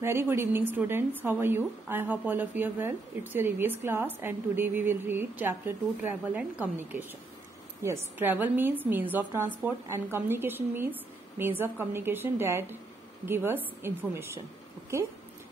Very good evening students. How are you? I hope all of you are well. It's your EVS class and today we will read chapter 2 travel and communication. Yes, travel means means of transport and communication means means of communication that give us information. Okay?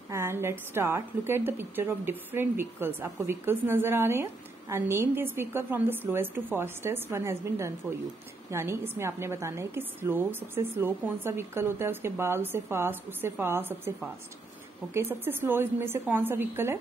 And let's start. Look at the picture of different vehicles. आपको vehicles नज़र आ रहे हैं and name this vehicle from the slowest to fastest one has been done for you यानी इसमें आपने बताना है कि स्लो सबसे स्लो कौन सा व्हीकल होता है उसके बाद उससे फास्ट उससे फास्ट सबसे फास्ट ओके okay, सबसे स्लो इनमें से कौन सा व्हीकल है?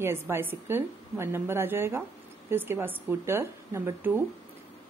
यस बाइसिकल वन नंबर आ जाएगा. फिर उसके बाद scooter number two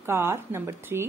car number three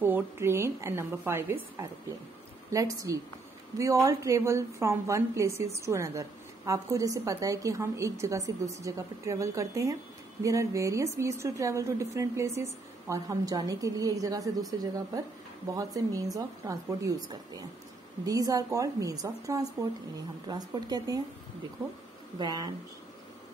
four train and number five is aeroplane let's read we all travel from one places to another आपको जैसे पता है कि हम एक जगह से दूसरी जगह पर ट्रेवल करते हैं। There are various ways to travel to different places और हम जाने के लिए एक जगह से दूसरी जगह पर बहुत से मीन्स ऑफ़ ट्रांसपोर्ट यूज़ करते हैं। These are called means of transport इन्हें हम ट्रांसपोर्ट कहते हैं। देखो वैन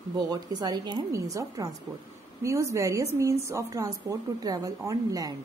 बोट के सारे क्या है? Means of transport we use various means of transport to travel on land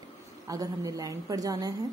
अगर हमने लैंड पर जाना है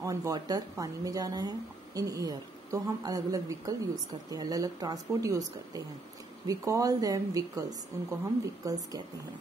ऑन वाटर पानी में जाना है इन एयर तो हम अलग अलग व्हीकल यूज़ करते हैं अलग अलग ट्रांसपोर्ट यूज़ करते हैं। वी कॉल देम व्हीकल्स उनको हम व्हीकल्स कहते हैं।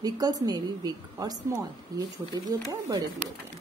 व्हीकल्स में भी बिग और स्मॉल ये छोटे भी होते हैं बड़े भी होते हैं।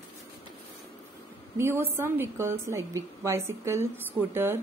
We use some vehicles like bicycle scooter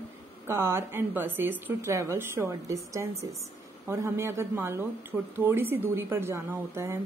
car and buses to travel short distances और हमें अगर मान लो थो, थोड़ी सी दूरी पर जाना होता है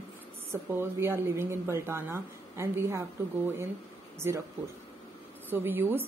suppose we are living in Baltana and we have to go in Zirakpur so we use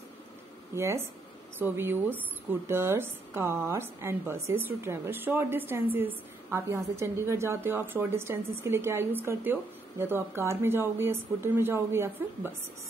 yes So we use scooters, cars and buses to travel short distances. आप यहाँ से चंडीगढ़ जाते हो आप शॉर्ट डिस्टेंसेस के लिए क्या यूज़ करते हो? या तो आप कार में जाओगे या स्कूटर में जाओगे या फिर buses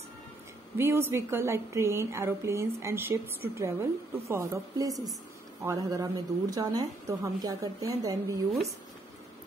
we use vehicle like train aeroplanes and ships to travel to far off places और अगर हमें दूर जाना है तो हम क्या करते हैं? Then we use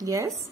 yes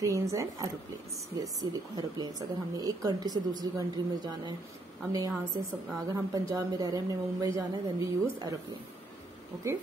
train and aeroplanes yes ये देखो एरोप्लेन्स अगर हमें एक कंट्री से दूसरी कंट्री में जाना है, हमने यहाँ से अगर हम पंजाब में रह रहे हैं, हमने मुंबई जाना है then we use aeroplane okay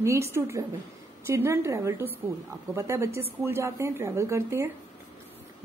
needs to travel children travel to school आपको पता है, बच्चे स्कूल जाते हैं ट्रेवल करते हैं.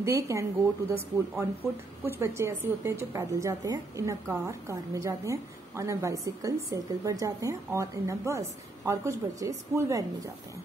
They can go to the school on foot कुछ बच्चे ऐसे होते हैं जो पैदल जाते हैं इन अ कार कार में जाते हैं ऑन अ बाइसिकल साइकिल पर जाते हैं और इन अ बस और कुछ बच्चे स्कूल वैन में जाते हैं.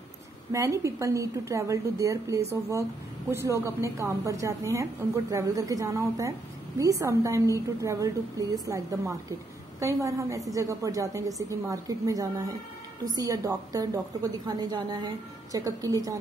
Many people need to travel to their place of work कुछ लोग अपने काम पर जाते हैं, उनको ट्रेवल करके जाना होता है। We sometime need to travel to place like the market कई बार हम ऐसी जगह पर जाते हैं जैसे कि मार्केट में जाना है। To see a doctor doctor को दिखाने जाना है चेकअप के लिए जाना है।